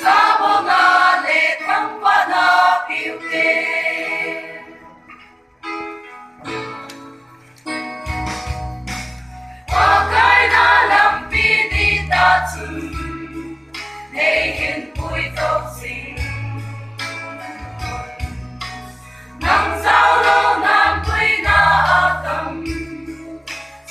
Sabonale campana più che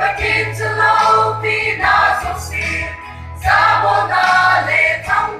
Pagin sa loob, pinasok siya sa muna letang